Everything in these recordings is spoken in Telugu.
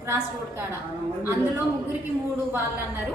క్రాస్ రోడ్ కాడ అందులో ముగ్గురికి మూడు పాలు అన్నారు.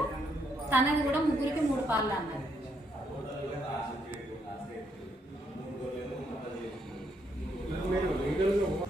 తనది కూడా ముగ్గురికి మూడు పాలు అన్నారు.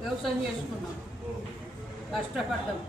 వ్యవసాయం చేసుకున్నాం. కష్టపడ్డాం.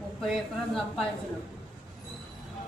ముప్పై ఎకరం సంపాదించినాం.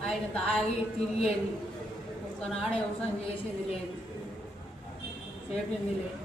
ఆయన తాగి తిరిగేది. ఒకనాడు వ్యవసాయం చేసేది లేదు. చేపింది లేదు.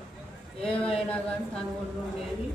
ఏమైనా కానీ తన ఒళ్ళు ఉండేది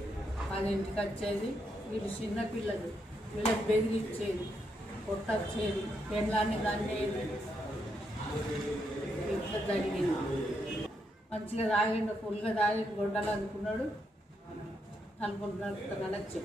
అది ఇంటికి వచ్చేది. వీళ్ళు చిన్న పిల్లలు వీళ్ళకి బెదిరిచ్చేది కొట్టచ్చేది పెళ్ళాన్ని దాన్నేది ఇట్లా జరిగింది. మంచిగా తాగిండు ఫుల్గా తాగి గొడ్డలు అనుకున్నాడు తలుపులు నలుపుతా వచ్చి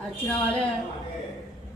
వచ్చిన వాళ్ళే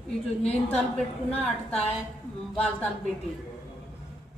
ఇటు నేను తలపెట్టుకున్నా పెట్టుకున్నా అటు తా వాళ్ళు తలపెట్టి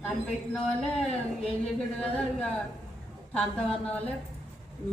పెట్టి పెట్టిన వాళ్ళే ఏం చేశాడు కదా ఇక తాంతం అన్న వాళ్ళే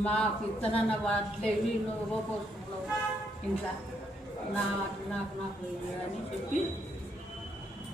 మాకు ఇత్తనన్న వాటిలేవి నువ్వు పోసుకున్నావు ఇంట్లో నా నాకు నాకు అని చెప్పి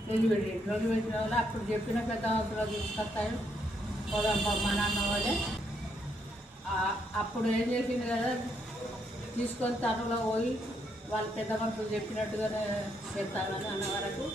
వదిలిపెట్టి వదిలిపెట్టిన వాళ్ళు అప్పుడు చెప్పిన పెద్ద అవసరాలు తీసుకొస్తాడు పోదాం మా నాన్న వాళ్ళే. అప్పుడు ఏం చేసింది కదా తీసుకొని తనలో పోయి వాళ్ళ పెద్ద మనుషులు చెప్పినట్టుగానే చేస్తానని అన్న వరకు.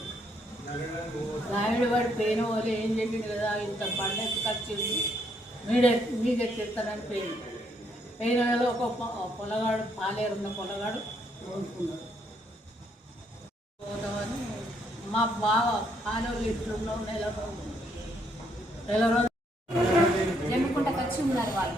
రాయుడు వాడి పెయిన్ వాళ్ళు ఏం చెప్పింది కదా ఇంత పండగ ఎత్తుకొచ్చింది మీడే మీకే చెప్తానని పెయిన్ పెయిన్ వల్ల ఒక పొలగాడు పొలగాడు పాలేరున్న పొలగాడు కోరుకున్నాడు పోదామని మా బావ పాలోళ్ళు ఇట్లున్నావు నెల రోజులు. నెల రోజులు. జమ్ముకుంటకు ఉన్నారు వాళ్ళు.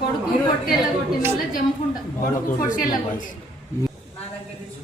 కొడుకు పొట్టేళ్ళ కొట్టిన వాళ్ళ జమ్ముకుంట. కొడుకు పొట్టేళ్ళ కొట్టి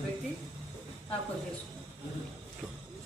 పెట్టి విడిచిపెట్టి చేసుకున్నాం.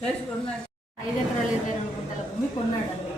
చేసుకున్నాడు ఐదు ఎకరాలు ఇరవై రెండు గుంటల భూమి కొన్నాడు అండి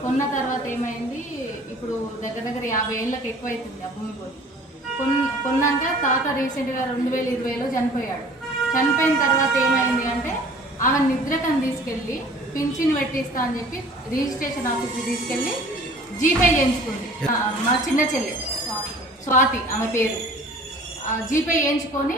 కొన్న తర్వాత ఏమైంది? ఇప్పుడు దగ్గర దగ్గర యాభై ఏళ్ళకి ఎక్కువ అవుతుంది ఆ భూమి కొని కొన్ కొన్నాక తాత రీసెంట్గా రెండు వేల ఇరవైలో చనిపోయాడు. చనిపోయిన తర్వాత ఏమైంది అంటే ఆమె నిద్రకని తీసుకెళ్ళి పింఛన్ పెట్టిస్తా అని చెప్పి రిజిస్ట్రేషన్ ఆఫీస్కి తీసుకెళ్ళి జీపే చేయించుకుంది. మా చిన్న చెల్లి స్వాతి ఆమె పేరు. ఆ, జీపే చేయించుకొని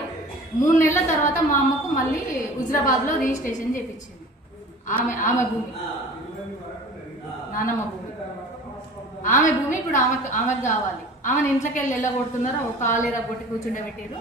మూడు నెలల తర్వాత మా అమ్మకు మళ్ళీ హుజరాబాద్లో రిజిస్ట్రేషన్ చేయించింది ఆమె ఆమె భూమి. నానమ్మ భూమి. ఆమె భూమి ఇప్పుడు ఆమెకు ఆమెకు కావాలి. ఆమెను ఇంట్లోకి వెళ్ళి వెళ్ళగొడుతున్నారు? ఒక కాలు కొట్టి కూర్చుండే పెట్టారు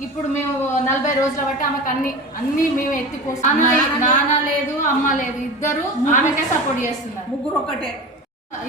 ఇప్పుడు మేము నలభై రోజుల బట్టి ఆమెకు అన్ని అన్ని మేము ఎత్తిపోస్తాం నాన్న లేదు. అమ్మ లేదు. ఇద్దరు ఆమెకే సపోర్ట్ చేస్తున్నారు. ముగ్గురు ఒక్కటే.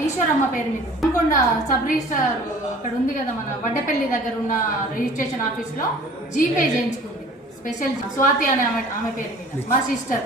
ఈశ్వరమ్మ పేరు మీద అనుకొండ సబ్ రిజిస్టర్ అక్కడ ఉంది కదా మన వడ్డపల్లి దగ్గర ఉన్న రిజిస్ట్రేషన్ ఆఫీస్లో జీపే చేయించుకుంది. స్పెషల్ స్వాతి అనే ఆమె ఆమె పేరు మీద. మా సిస్టర్.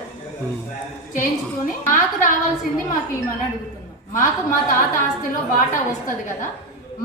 చేయించుకుని మాకు రావాల్సింది మాకు ఇవ్వమని అడుగుతున్నాం. మాకు మా తాత ఆస్తిలో వాటా వస్తుంది కదా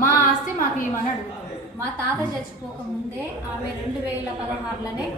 మా ఆస్తి మాకు ఇవ్వమని అడుగుతున్నాం. మా తాత చచ్చిపోక ముందే ఆమె రెండు వేల పదహారులోనే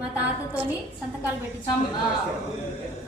మా తాతతోని సంతకాలు పెట్టి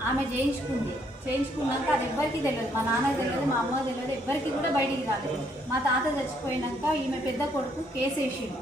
ఆమె చేయించుకుంది. చేయించుకున్నాక అది ఎవ్వరికి తెలియదు. మా నాన్నకి తెలియదు మా అమ్మ తెలియదు ఎవ్వరికి కూడా బయటికి రాలేదు మా తాత చచ్చిపోయినాక ఈమె పెద్ద కొడుకు కేసు వేసిండు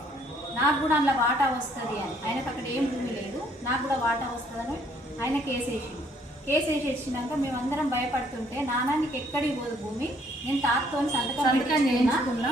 నాకు కూడా అందులో వాటా వస్తుంది అని. ఆయనకు అక్కడ ఏం భూమి లేదు. నాకు కూడా వాటా వస్తుందని ఆయన కేసు వేసిండు కేసు వేసేసినాక మేమందరం భయపడుతుంటే నాన్న నీకు ఎక్కడికి పోదు భూమి? నేను తాతతో సంతకం.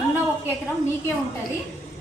ఉన్న ఒక ఎకరం నీకే ఉంటుంది.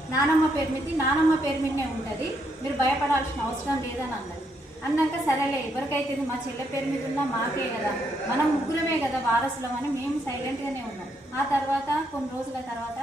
నానమ్మ పేరు మీద నానమ్మ పేరు మీదనే ఉంటుంది. మీరు భయపడాల్సిన అవసరం లేదని అన్నది. అన్నాక సరేలే ఎవరికైతే మా చెల్లె పేరు మీద ఉన్నా మాకే కదా. మనం ముగ్గురమే కదా వారసులం అని మేము సైలెంట్గానే ఉన్నాం. ఆ తర్వాత కొన్ని రోజుల తర్వాత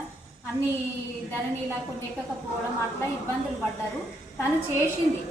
అన్ని ధరణిలా కొన్ని ఎక్కకపోవడం అట్లా ఇబ్బందులు పడ్డారు. తను చేసింది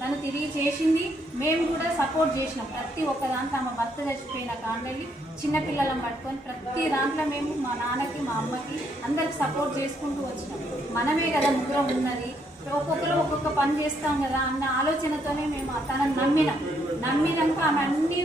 తను తిరిగి చేసింది. మేము కూడా సపోర్ట్ చేసినాం. ప్రతి ఒక్క దాంట్లో ఆమె భర్త చచ్చిపోయిన కాండలి చిన్నపిల్లలను పట్టుకొని ప్రతి దాంట్లో మేము మా నాన్నకి మా అమ్మకి అందరికి సపోర్ట్ చేసుకుంటూ వచ్చినాం. మనమే కదా ముగ్గురం ఉన్నది. ఒక్కొక్కరు ఒక్కొక్క పని చేస్తాం కదా అన్న ఆలోచనతోనే మేము తనని నమ్మినాం నమ్మినాక ఆమె అన్ని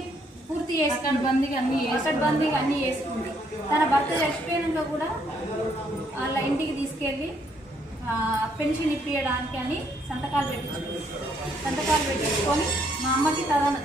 పూర్తి చేసుకుని బందీగా అన్ని బందీగా అన్ని చేసుకుంది. తన భర్త చచ్చిపోయినాక కూడా వాళ్ళ ఇంటికి తీసుకెళ్ళి పెన్షన్ ఇప్పించడానికి అని సంతకాలు పెట్టించుకుంది సంతకాలు పెట్టించుకొని మా అమ్మకి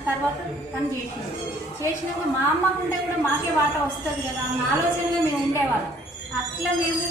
తర్వాత తను చేసింది. చేసినాక మా అమ్మకుంటే కూడా మాకే వాట వస్తుంది కదా అన్న ఆలోచనలో మేము ఉండేవాళ్ళం. అట్లా మేము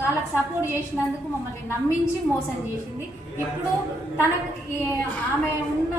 వాళ్ళకి సపోర్ట్ చేసినందుకు మమ్మల్ని నమ్మించి మోసం చేసింది. ఇప్పుడు తనకు ఆమె ఉన్న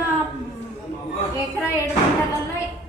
ఎకరా ఏడు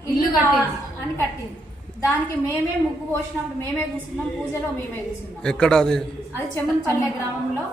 ఇల్లు కట్టింది. అని కట్టింది. దానికి మేమే ముగ్గు పోసినప్పుడు మేమే కూర్చున్నాం పూజలో మేమే కూర్చున్నాం. ఎక్కడ అది? అది చెమ్మన్పల్లె గ్రామంలో.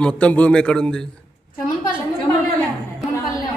మొత్తం భూమి చెమన్పల్లి చెమన్పల్లి.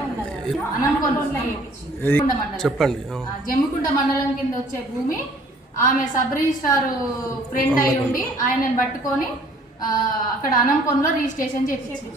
ఇది మండలం. చెప్పండి జమ్మికుంట మండలం కింద వచ్చే భూమి ఆమె సబ్ రిజిస్ట్రార్ ఫ్రెండ్ అయి ఉండి ఆయనను పట్టుకొని అక్కడ అనంకొండలో రిజిస్ట్రేషన్ చేపించింది.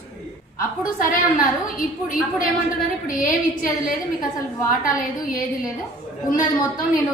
అప్పుడు సరే అన్నారు. ఇప్పుడు ఇప్పుడు ఏమంటున్నారు? ఇప్పుడు ఏమి ఇచ్చేది లేదు. మీకు అసలు వాటా లేదు ఏది లేదు. ఉన్నది మొత్తం నేను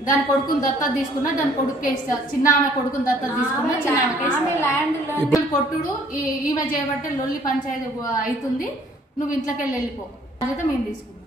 దాని కొడుకుని దత్తత తీసుకున్నా దాని కొడుకు ఇస్తా. చిన్న ఆమె కొడుకుని దత్తత తీసుకున్నా చిన్న ఆమె ల్యాండ్ కొట్టుడు ఈ- ఈమె చేయబట్టే లొల్లి పంచాయతీ అవుతుంది. నువ్వు ఇంట్లోకి వెళ్ళి వెళ్ళిపో. బాధ్యత మేము తీసుకున్నాం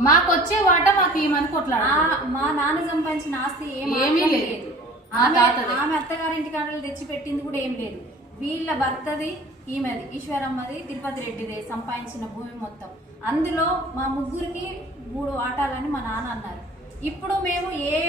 మాకు వచ్చే వాటా మాకు ఈమెను కొట్లాడు ఆ- మా నాన్న సంపాదించిన ఆస్తి ఏం ఏమీ లేదు. ఆ ఆమె తాతదే. ఆమె అత్తగారింటి కాడలు తెచ్చి పెట్టింది కూడా ఏం లేదు. వీళ్ళ భర్తది ఈమెది ఈశ్వరమ్మది తిరుపతి రెడ్డిది సంపాదించిన భూమి మొత్తం. అందులో మా ముగ్గురికి మూడు ఆటాలని మా నాన్న అన్నారు. ఇప్పుడు మేము ఏ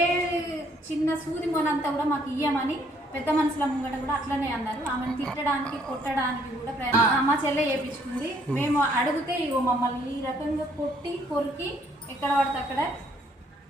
చిన్న సూది మొనంతా కూడా మాకు ఇయ్యమని పెద్ద మనుషుల ముంగట కూడా అట్లనే అన్నారు. ఆమెను తిట్టడానికి కొట్టడానికి కూడా ప్రయత్నం మా చెల్లె చేపించుకుంది. మేము అడిగితే ఇగో మమ్మల్ని ఈ రకంగా కొట్టి కొరికి ఎక్కడ పడితే అక్కడ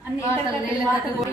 అన్ని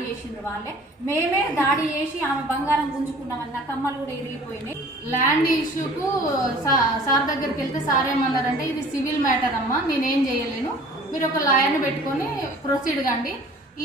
చేసిండ్రు వాళ్ళే. మేమే దాడి చేసి ఆమె బంగారం గుంజుకున్నామని నా కమ్మలు కూడా ఇరిగిపోయినాయి ల్యాండ్ ఇష్యూకు సార్ దగ్గరికి వెళ్తే సార్ ఏమన్నారంటే ఇది సివిల్ మ్యాటర్ అమ్మా నేనేం చేయలేను. మీరు ఒక లాయర్ని పెట్టుకొని ప్రొసీడ్ కండి.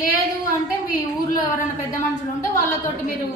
లేదు అంటే మీ ఊర్లో ఎవరైనా పెద్ద మనుషులు ఉంటే వాళ్ళతోటి మీరు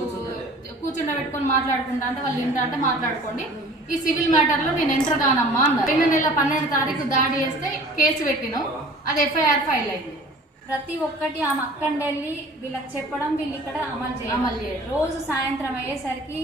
కూర్చుండ పెట్టుకొని మాట్లాడుకుంటా అంటే వాళ్ళు ఇంటా అంటే మాట్లాడుకోండి ఈ సివిల్ మ్యాటర్లో నేను ఎంటర్ కానమ్మా అన్నారు రెండు నెలల పన్నెండు తారీఖు దాడి చేస్తే కేసు పెట్టినాం అది ఎఫ్ఐఆర్ ఫైల్ అయింది ప్రతి ఒక్కటి ఆమె అక్కడి వెళ్ళి వీళ్ళకి చెప్పడం వీళ్ళు ఇక్కడ అమలు చేయాలి అమలు చేయాలి. రోజు సాయంత్రం అయ్యేసరికి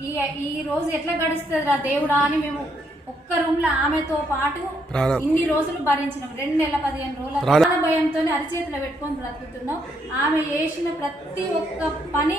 ఈ ఈ రోజు ఎట్లా గడుస్తుంది రా దేవుడా అని మేము ఒక్క రూమ్లో ఆమెతో పాటు. ఇన్ని రోజులు భరించినాం రెండు నెలల పదిహేను రోజుల ప్రాణం. భయంతో అరిచేతిలో పెట్టుకొని బ్రతుకుతున్నాం ఆమె చేసిన ప్రతి ఒక్క పని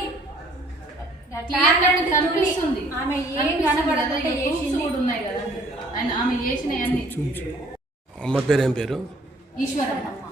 కనిపిస్తుంది. ఆమె ఏం కూడా ఉన్నాయి కదా. ఆమె చేసిన అన్ని అమ్మ పేరు ఏం పేరు? ఈశ్వరమ్మ. అమ్మ.